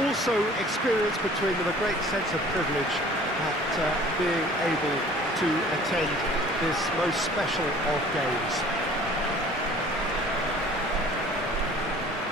also experience between them a great sense of privilege at uh, being able to attend this most special of games.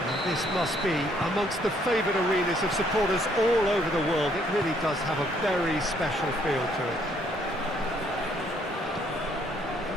And this must be amongst the favoured arenas of supporters all over the world. It really does have a very special feel to it.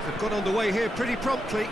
They've got underway here pretty promptly.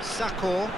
Sakho.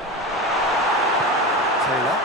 Taylor.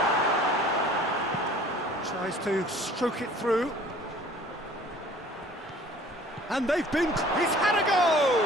Tries to stroke it through. And they've been... He's had a go!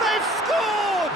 They've scored!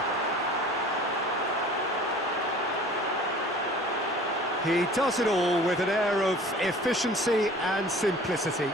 He does it all with an air of efficiency and simplicity.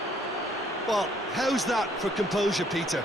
Well, how's that for composure, Peter?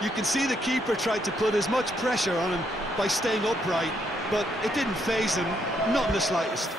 You can see the keeper tried to put as much pressure on him by staying upright, but it didn't faze him, not in the slightest.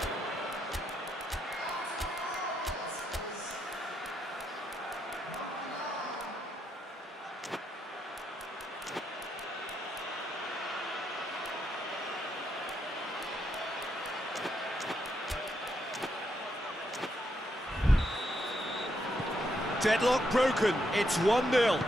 Deadlock broken, it's 1-0.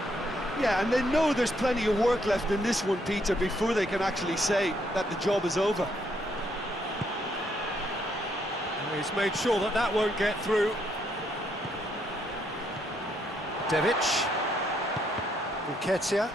Yeah, and they know there's plenty of work left in this one, Peter, before they can actually say that the job is over. He's made sure that that won't get through. Devic. Nketiah.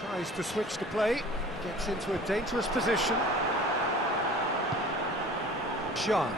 Tries to switch the play. Gets into a dangerous position. Can.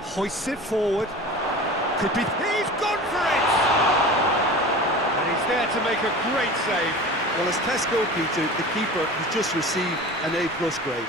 Hoists it forward. Could be... He's gone for it! And he's there to make a great save. Well, as tests go, Peter, the keeper has just received an A-plus grade.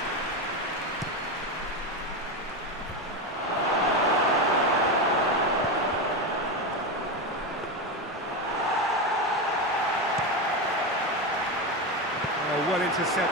Oh, well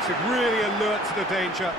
intercepted, really alert to the danger.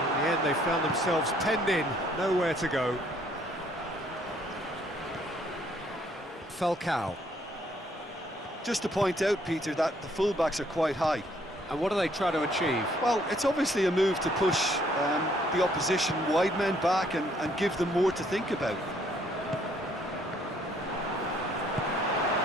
In the end, they found themselves penned in, nowhere to go. Falcao. Just to point out, Peter, that the fullbacks are quite high. And what do they try to achieve? Well, it's obviously a move to push um, the opposition wide men back and, and give them more to think about.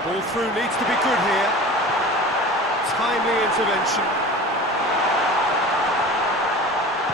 Ball through needs to be good here. Timely intervention.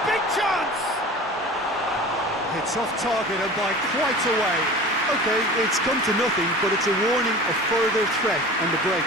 Big chance! It's off target and by quite a way. Okay, it's come to nothing, but it's a warning of further threat and the break.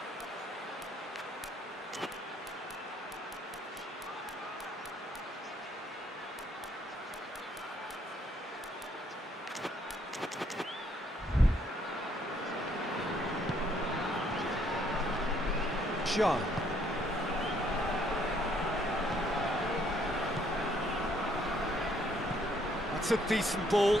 That's a decent ball.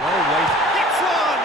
Oh, wait. Gets one!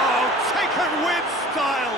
Oh, taken with style!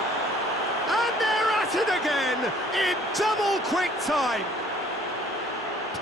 And they're at it again in double quick time.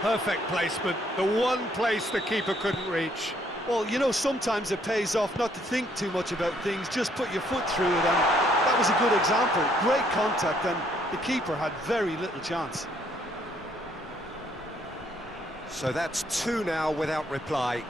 Perfect placement, the one place the keeper couldn't reach. Well, you know, sometimes it pays off not to think too much about things, just put your foot through it, and that was a good example. Great contact, and the keeper had very little chance. So that's two now without reply.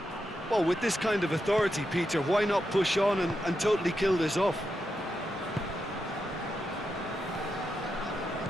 Well, with this kind of authority, Peter, why not push on and, and totally kill this off?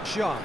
Can.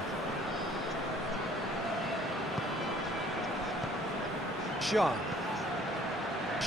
Can.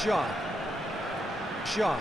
Can. Can.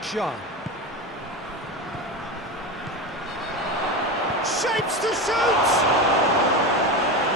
Can. Shapes to shoot!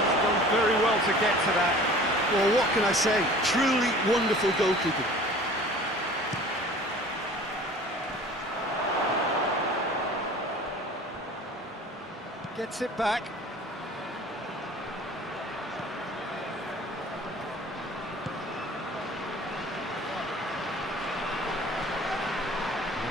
He's done very well to get to that. Well, what can I say? Truly wonderful goalkeeping. Gets it back.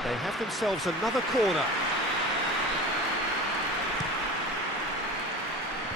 They have themselves another corner.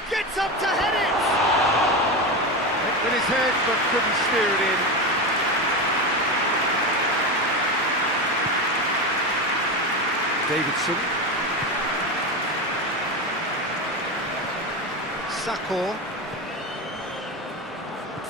Gets up to head it! Hit with his head, but couldn't steer it in. Davidson. Sakor.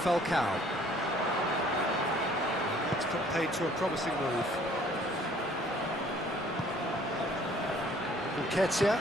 Falcao. That's put paid to a promising move. Nketiah.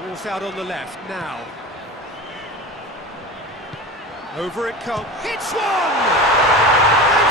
Ball's out on the left now. Over it comes. Hits one! They!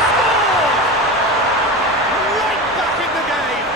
Right back in the game!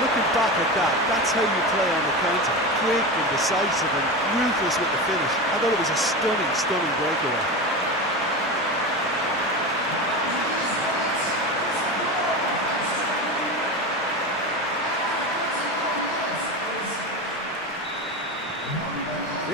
Looking back at that, that's how you play on the counter. Quick and decisive and ruthless with the finish. I thought it was a stunning, stunning breakaway.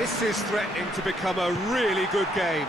This is threatening to become a really good game.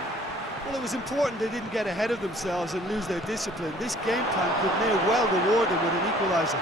Well, it was important they didn't get ahead of themselves and lose their discipline. This game plan could near well reward them with an equaliser.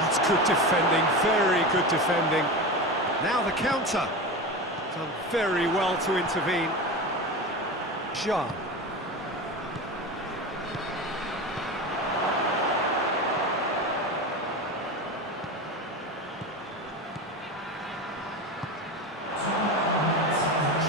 That's good defending, very good defending. Now the counter. Done very well to intervene. Jean.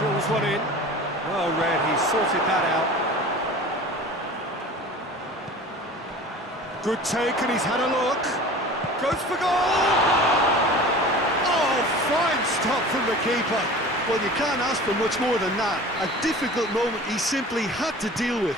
Drills one in. Well read, he sorted that out. Good take and he's had a look. Goes for goal! Oh, fine stop from the keeper. Well, you can't ask for much more than that. A difficult moment he simply had to deal with.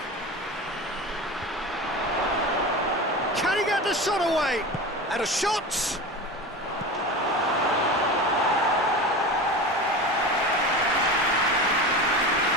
Can he get the shot away? And a shot!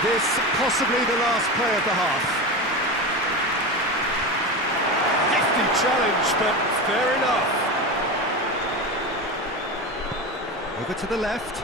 This possibly the last play of the half. Challenge, but fair enough. Over to the left.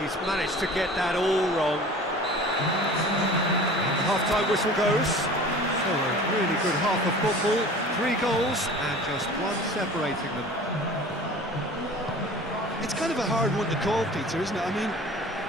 He's managed to get that all wrong. Half-time whistle goes. So a really good half of football. Three goals and just one separating them. It's kind of a hard one to call, Peter, isn't it? I mean,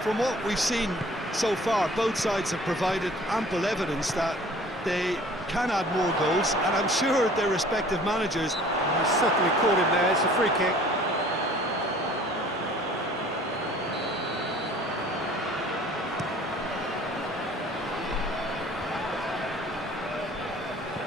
from what we've seen so far, both sides have provided ample evidence that they can add more goals, and I'm sure their respective managers He's certainly caught him there. It's a free kick.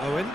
Owen.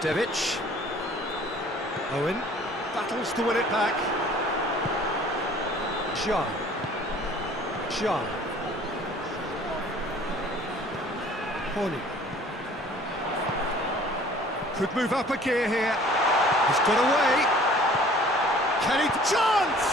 Devic. Owen. Battles to win it back. Jean. Jean. Horny. Could move up a gear here. He's got away. Can he? Chance!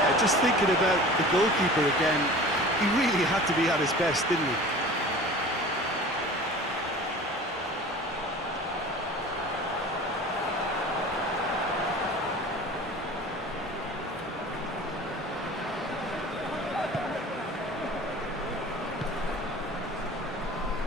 Yeah, just thinking about the goalkeeper again, he really had to be at his best, didn't he?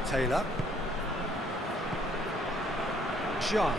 Taylor. Jean.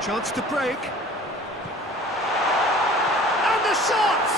Chance to break. And the shot!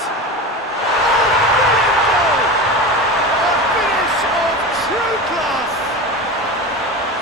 A finish of true class!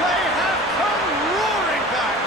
They have come roaring back!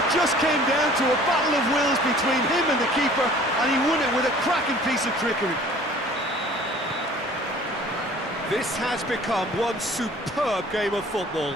It just came down to a battle of wills between him and the keeper, and he won it with a cracking piece of trickery. This has become one superb game of football.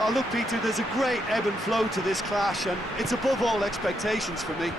Oh, look, Peter, there's a great ebb and flow to this clash, and it's above all expectations for me.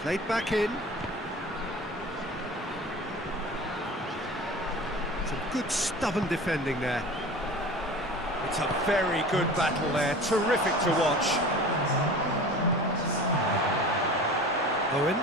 Played back in. Some Good stubborn defending there. It's a very good battle there, terrific to watch. Owen.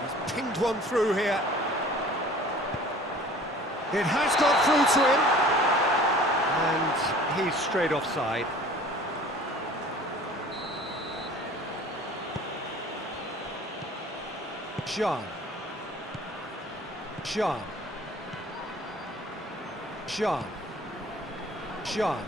He's pinged one through here. It has got through to him. And he's straight offside. Jean. Jean. Jean. Jean.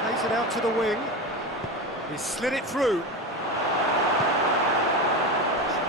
Plays it out to the wing. He slid it through.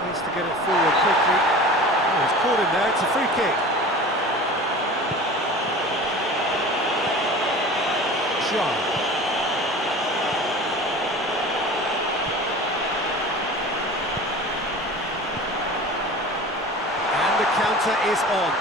Needs to get it forward quickly. He's caught him there, it's a free kick. Jean. counter is on.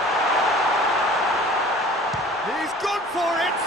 He's gone for it!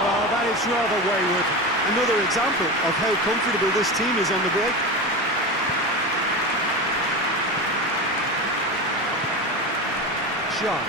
Well, that is rather wayward. Another example of how comfortable this team is on the break. Jean.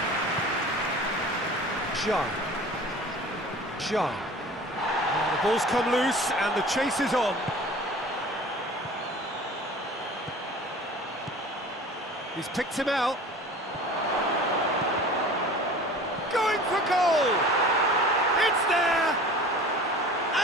Jean. Jean. the ball's come loose and the chase is on. He's picked him out. Going for goal! It's there!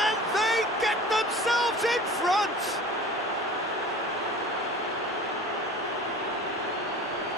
And they get themselves in front!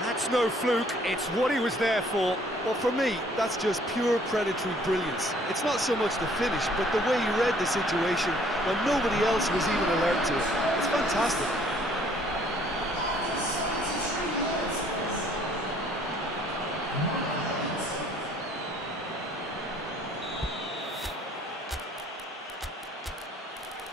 That's no fluke, it's what he was there for. Well, for me, that's just pure predatory brilliance. It's not so much the finish, but the way he read the situation when nobody else was even alert to it. It's fantastic.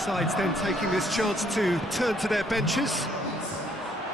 Sides then taking this chance to turn to their benches.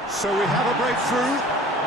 So we have a breakthrough.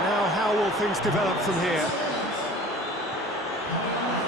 Now how will things develop from here?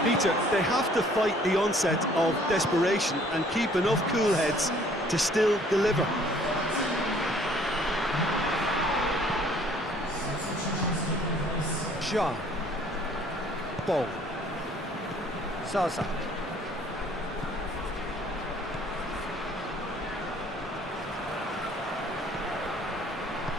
Peter, they have to fight the onset of desperation and keep enough cool heads to still deliver. Jean. Ball. Zaza.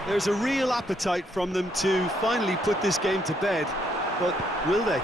There's a real appetite from them to finally put this game to bed, but will they?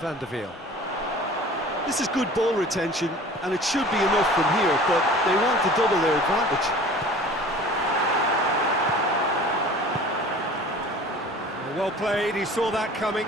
Van der Wiel. This is good ball retention, and it should be enough from here, but they want to double their advantage. Well played, he saw that coming.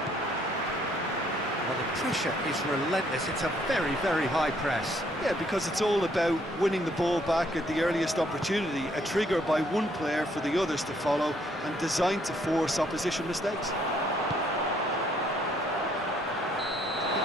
Well, the pressure is relentless. It's a very, very high press. Yeah, because it's all about winning the ball back at the earliest opportunity, a trigger by one player for the others to follow, and designed to force opposition mistakes.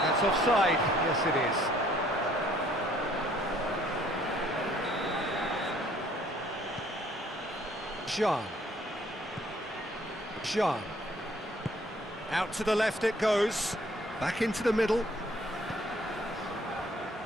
that's offside. Yes, it is. Jean. Jean. Out to the left it goes. Back into the middle.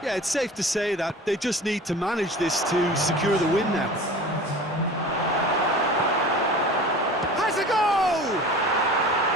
Yeah, it's safe to say that they just need to manage this to secure the win now. Has a goal!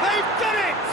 They've done it!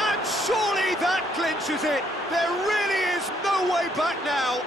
And surely that clinches it. There really is no way back now.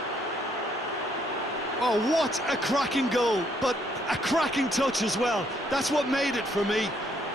Oh, what a cracking goal, but a cracking touch as well. That's what made it for me.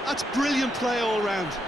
That's brilliant play all round.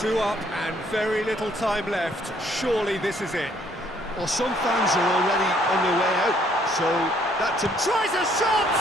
Two up and very little time left. Surely this is it. Well, some fans are already on their way out, so that to... Tries a shot!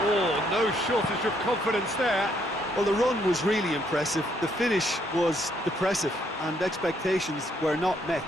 Oh, no shortage of confidence there. Well, the run was really impressive. The finish was depressive, and expectations were not met.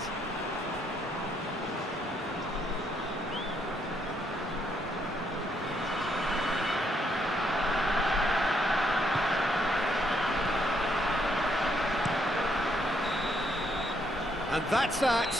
That's that.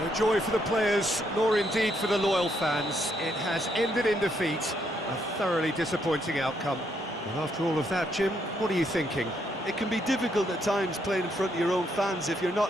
No joy for the players, nor indeed for the loyal fans. It has ended in defeat. A thoroughly disappointing outcome. And after all of that, Jim, what are you thinking? It can be difficult at times playing in front of your own fans if you're not